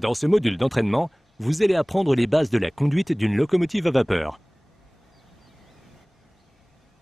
Dans ce module d'entraînement, vous allez apprendre les bases de la conduite d'une locomotive à vapeur.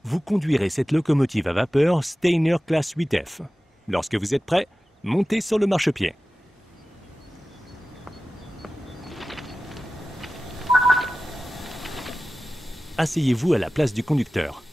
Vous conduirez cette locomotive à vapeur Steiner Class 8F. Lorsque vous êtes prêt, montez sur le marchepied. Asseyez-vous à la place du conducteur.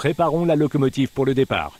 Préparons la locomotive pour le départ.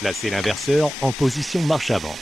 Placez l'inverseur en position marche avant.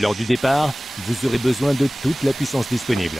Lors du départ, vous aurez besoin de toute la puissance disponible.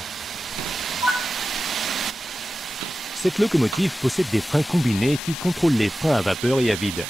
Cette locomotive possède des freins combinés qui contrôlent les freins à vapeur et à vide.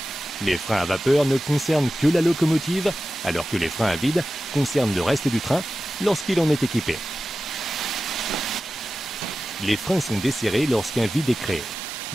Les freins à vapeur ne concernent que la locomotive, alors que les freins à vide concernent le reste du train lorsqu'il en est équipé. Les freins sont desserrés lorsqu'un vide est créé.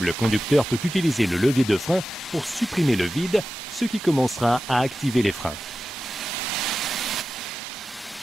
Le conducteur peut utiliser le levier de frein pour supprimer le vide, ce qui commencera à activer les freins.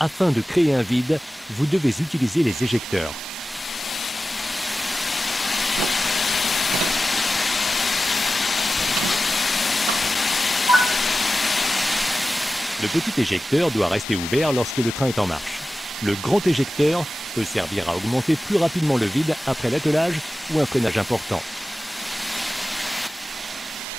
Afin de créer un vide, vous devez utiliser les éjecteurs. Le petit éjecteur doit rester ouvert lorsque le train est en marche. Le grand éjecteur peut servir à augmenter plus rapidement le vide après l'attelage ou un freinage important.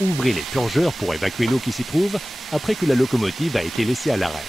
Ouvrez les purgeurs pour évacuer l'eau qui s'y trouve après que la locomotive a été laissée à l'arrêt.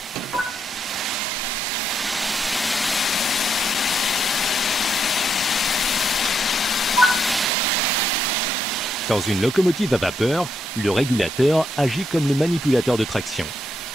Dans une locomotive à vapeur, le régulateur agit comme le manipulateur de traction.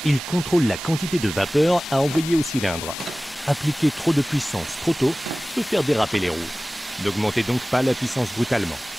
Il contrôle la quantité de vapeur à envoyer au cylindre. Appliquer trop de puissance trop tôt peut faire déraper les roues. N'augmentez donc pas la puissance brutalement.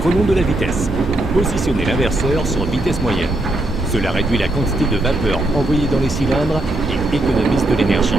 Prenons de la vitesse. Positionnez l'inverseur sur vitesse moyenne. Cela réduit la quantité de vapeur envoyée dans les cylindres et économise de l'énergie.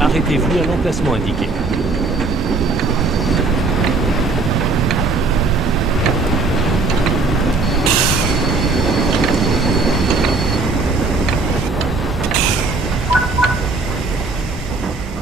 Arrêtez-vous à l'emplacement indiqué.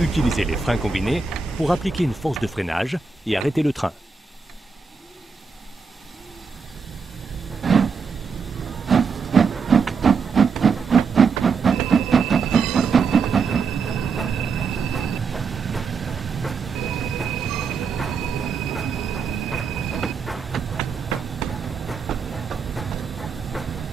Utilisez les freins combinés pour appliquer une force de freinage et arrêter le train.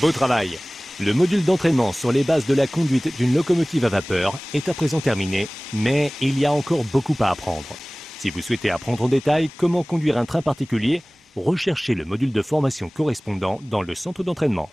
Beau travail Le module d'entraînement sur les bases de la conduite d'une locomotive à vapeur est à présent terminé, mais il y a encore beaucoup à apprendre. Si vous souhaitez apprendre en détail comment conduire un train particulier, recherchez le module de formation correspondant dans le centre d'entraînement.